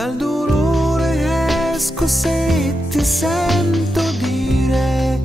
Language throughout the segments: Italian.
dal dolore esco se ti sento dire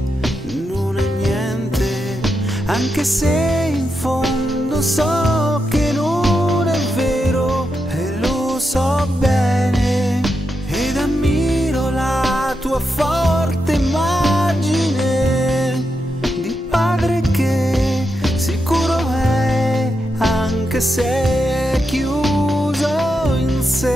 non è niente, anche se in fondo so che non è vero e lo so bene ed ammiro la tua forte immagine di padre che sicuro è anche se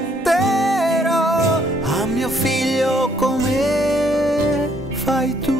prometterò a mio figlio come fai tu.